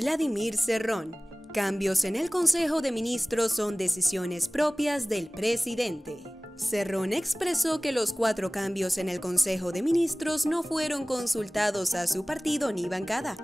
Vladimir Cerrón. Cambios en el Consejo de Ministros son decisiones propias del presidente. Cerrón expresó que los cuatro cambios en el Consejo de Ministros no fueron consultados a su partido ni bancada,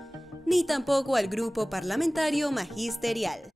ni tampoco al grupo parlamentario magisterial.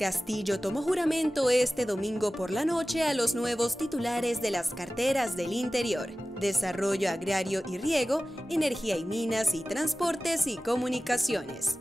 Castillo tomó juramento este domingo por la noche a los nuevos titulares de las carteras del Interior, Desarrollo Agrario y Riego, Energía y Minas y Transportes y Comunicaciones.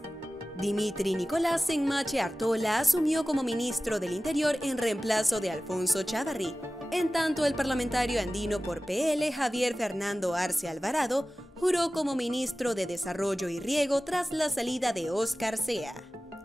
Dimitri Nicolás Enmache Artola asumió como ministro del Interior en reemplazo de Alfonso Chavarri. En tanto, el parlamentario andino por PL, Javier Fernando Arce Alvarado, juró como ministro de Desarrollo y Riego tras la salida de Oscar Sea.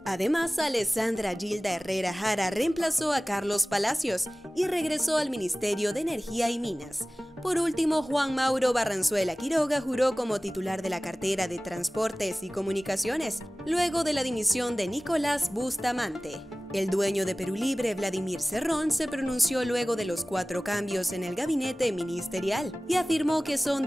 Además, Alessandra Gilda Herrera Jara reemplazó a Carlos Palacios y regresó al Ministerio de Energía y Minas. Por último, Juan Mauro Barranzuela Quiroga juró como titular de la cartera de Transportes y Comunicaciones, luego de la dimisión de Nicolás Bustamante. El dueño de Perú Libre, Vladimir Cerrón, se pronunció luego de los cuatro cambios en el gabinete ministerial y afirmó que son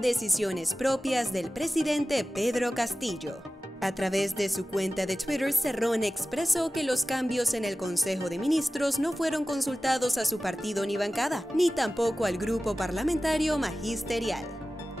decisiones propias del presidente Pedro Castillo. A través de su cuenta de Twitter, Cerrón expresó que los cambios en el Consejo de Ministros no fueron consultados a su partido ni bancada, ni tampoco al grupo parlamentario magisterial.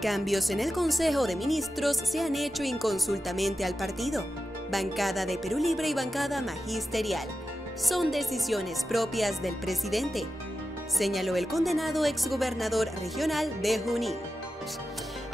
Cambios en el Consejo de Ministros se han hecho inconsultamente al partido, bancada de Perú Libre y bancada magisterial. Son decisiones propias del presidente, señaló el condenado exgobernador regional de Junín.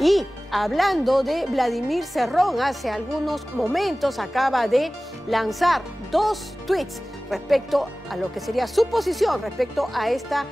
Y hablando de Vladimir Cerrón, hace algunos momentos acaba de lanzar dos tweets respecto a lo que sería su posición respecto a esta,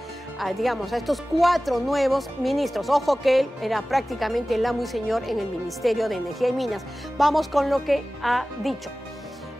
digamos, a estos cuatro nuevos ministros. Ojo que él era prácticamente el amo y señor en el Ministerio de Energía y Minas. Vamos con lo que ha dicho.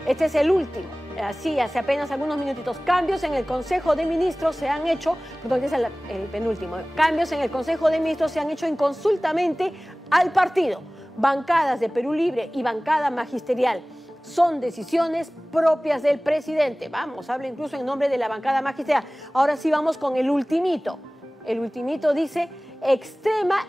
Este es el último así hace apenas algunos minutitos, cambios en el Consejo de Ministros se han hecho, perdón, es el, el, penúltimo, cambios en el Consejo de Ministros se han hecho inconsultamente al partido. Bancadas de Perú Libre y bancada magisterial son decisiones propias del presidente. Vamos, habla incluso en nombre de la bancada magisterial. Ahora sí vamos con el ultimito. El ultimito dice extrema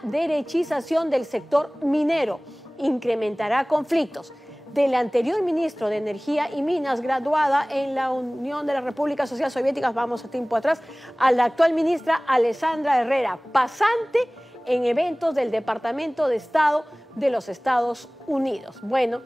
derechización del sector minero incrementará conflictos del anterior ministro de Energía y Minas, graduada en la Unión de la República Social Soviética, vamos a tiempo atrás, a la actual ministra Alessandra Herrera, pasante en eventos del Departamento de Estado de los Estados Unidos. Bueno,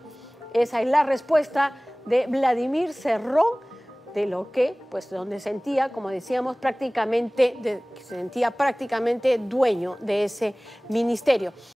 esa es la respuesta de Vladimir Cerrón de lo que, pues donde sentía, como decíamos, prácticamente, se sentía prácticamente dueño de ese ministerio.